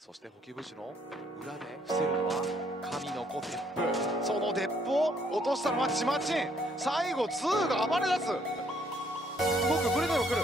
そして補給物資の裏で伏せるのは神の子鉄風その鉄砲落としたのはちまちん最後ズーが暴れ出す僕ブレネを来る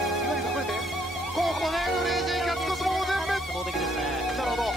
何隠れてここでグレイジーガッツコスモを全滅動的ですねなるほど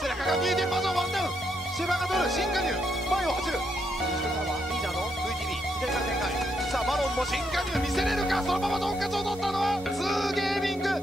背中が見えてマゾワンダウンシェバが取る新加入前を走る後ろからはリーダーの VTV 左から展開さあマロンも新加入見せれるかそのままトンカツを取ったのはズーゲーミング。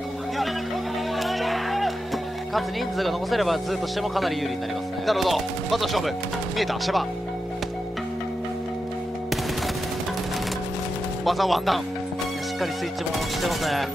かつ人数が残せればずっとしてもかなり有利になりますね。なるほど。まずは勝負。見えた。シェバまずはワンダウン。しっかりスイッチもしてますね。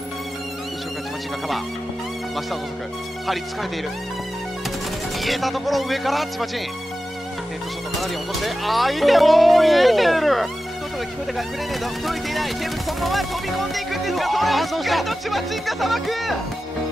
後ろからチマチンがカバー。真下を覗く針疲れている。見えたところ上からチマチン。ヘッドショットかなり落として。相手も見えている。音が聞こえたかグレネード。届いていない。テーブそのまま飛び込んでいくんですがそれをしっかりとチマチンがさばく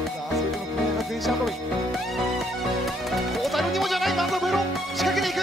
のプレーが全身運び。トータルにもじゃないまずはブロン仕掛けていく。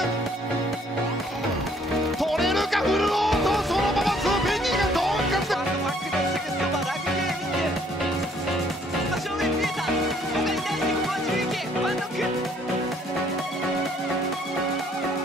取れるかフルオートそのままツーペニーがドーンカツでバックバックのすぐそばラグゲーミング真正面見えた。他に対してここは銃撃ワンノックは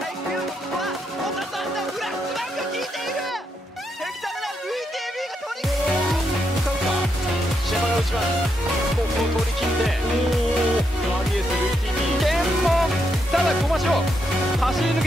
いくよここはオタさんだフラッシュバンが効いている。ヘクタから VTV が取り向かうかシェバが打ちます。ここを取り切って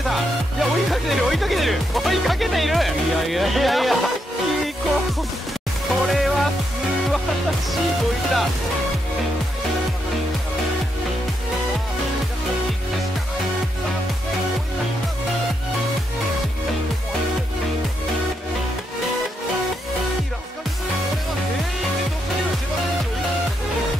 けた。いや追いかけてる追いかけてる。追いかけている。いやいやいやいや。いい子。これは素晴らしい。攻撃だ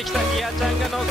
ってきたギアちゃんがノック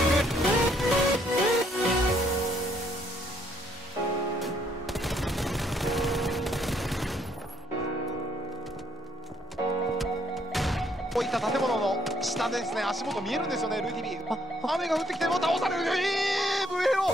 こういった建物の下ですね足元見えるんですよねルーティビー。雨が降ってきても倒される。えー、ブエロ。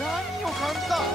何を感じた？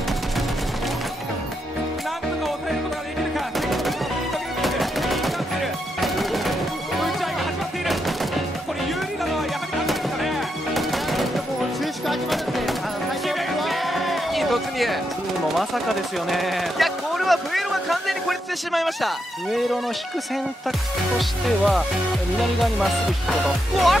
もまさかですよね。いやゴールはブエロが完全に孤立してしまいました。上色の引く選択としては南側にまっすぐ引くこと。おあっ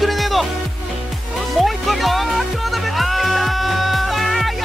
グレネード。もう一個あー柳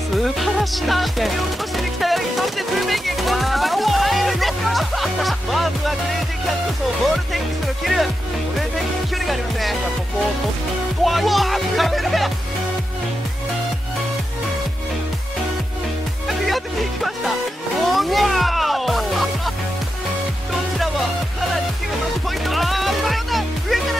素晴らしい起点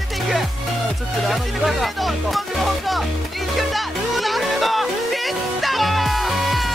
出ていく映ってるあの岩が。の方向いい距離だ？どうだ？ピッタた